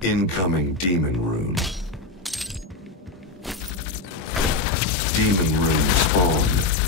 Incoming demon rune. Demon rune spawned.